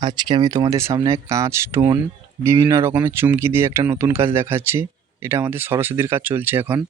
আজকে আমি তোমাদের সামনে কাঁচ স্টোন বিভিন্ন রকমের চুমকি দিয়ে একটা নতুন কাজ দেখাচ্ছি। এটা আমাদের সরস্বতীর কাজ চলছে এখন।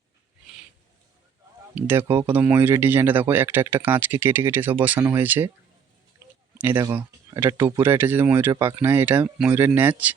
দেখো, কত ময়ূরের ডিজাইনটা দেখো। একটা একটা কাঁচকে কেটে কেটে সব বসানো হয়েছে। এই দেখো, এটা টপুরা, এটা যদি ময়ূরের পাখনা, এটা ময়ূরের ন্যাচ।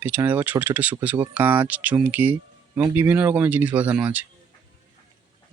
পেছনে দেখো ছোট ছোট শুকো শুকো কাঁচ, চুমকি এবং বিভিন্ন রকমের জিনিস বসানো আছে।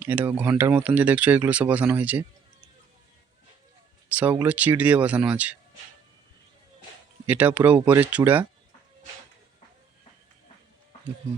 এই দেখো, ঘণ্টার মতন যে দেখছ, এগুলো সব বসানো হয়েছে। সবগুলো চিট দিয়ে বসানো আছে। এটা পুরো উপরের চূড়া। দেখুন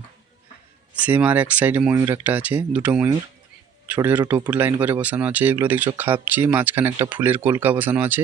সেম আর এক সাইডে ময়ূর একটা আছে, দুটো ময়ূর। ছোট ছোট টপুর লাইন করে বসানো আছে, এগুলো দেখছ খাপচি মাঝখানে একটা ফুলের কলকা বসানো আছে।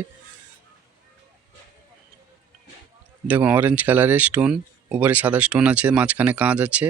দেখুন অরেঞ্জ কালারের স্টোন উপরে সাদা স্টোন আছে, মাঝখানে কাঁচ আছে।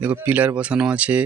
দেখো পিলার বসানো আছে।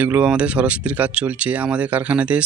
এগুলো আমাদের সরস্বতীর কাজ চলছে। আমাদের কারখানাতে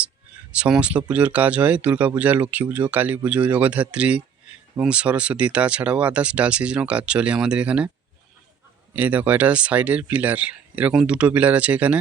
সমস্ত পুজোর কাজ হয়, দুর্গা পূজা, লক্ষ্মী পুজো, কালী পুজো, জগদ্ধাত্রী এবং সরস্বতী, তাছাড়াও আদার্স ডাল সিজনেও কাজ চলে আমাদের এখানে। এই দেখো, এটা সাইডের পিলার এরকম দুটো পিলার আছে এখানে।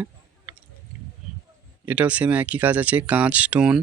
এটাও সেম একই কাজ আছে, কাঁচ স্টোন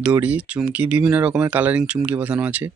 দড়ি, চুমকি, বিভিন্ন রকমের কালারিং চুমকি বসানো আছে।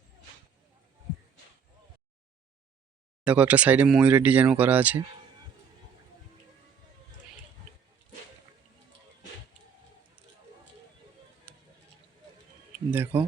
দেখো একটা সাইডে ময়ূরের ডিজাইনও করা আছে। দেখো।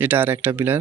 এটা আর একটা পিলার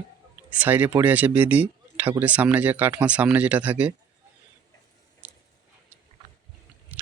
সাইডে পড়ে আছে বেদি। ঠাকুরের সামনে যে কাঠমার সামনে যেটা থাকে।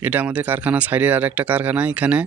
এটা আমাদের কারখানা সাইডের আর একটা কারখানা। এখানে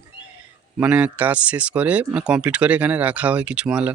মানে কাজ শেষ করে মানে কমপ্লিট করে এখানে রাখা হয় কিছু মাল।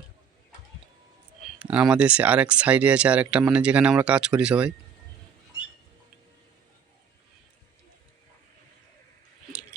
আমাদের আর এক সাইডে আছে আর একটা মানে যেখানে আমরা কাজ করি সবাই।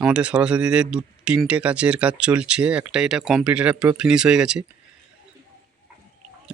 আমাদের সরস্বতীতে দু, তিনটে কাজের কাজ চলছে। একটা এটা কমপ্লিট এটা পুরো ফিনিশ হয়ে গেছে।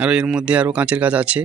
আরও এর মধ্যে আরও কাঁচের কাজ আছে।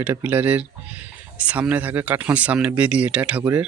এটা পিলারের সামনে থাকে কাঠমার সামনে, বেদি এটা ঠাকুরের।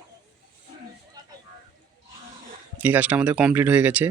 এই কাজটা আমাদের কমপ্লিট হয়ে গেছে।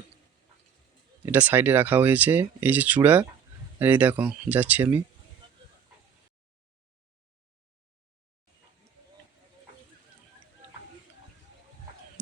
এটা সাইডে রাখা হয়েছে। এই যে চূড়া, আর এই দেখো, যাচ্ছি আমি।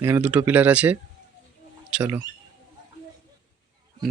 এখানে দুটো পিলার আছে। চলো।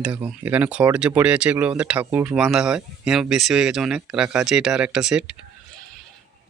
দেখো, এখানে খড় যে পড়ে আছে, এগুলো আমাদের ঠাকুর বাঁধা হয়। এখানে বেশি হয়ে গেছে অনেক, রাখা আছে। এটা আর একটা সেট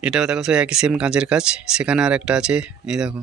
এটাও দেখো সে একই সেম কাঁচের কাজ। সেখানে আর একটা আছে। এই দেখো,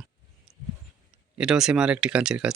এটাও সেম আর একটি কাঁচের কাজ।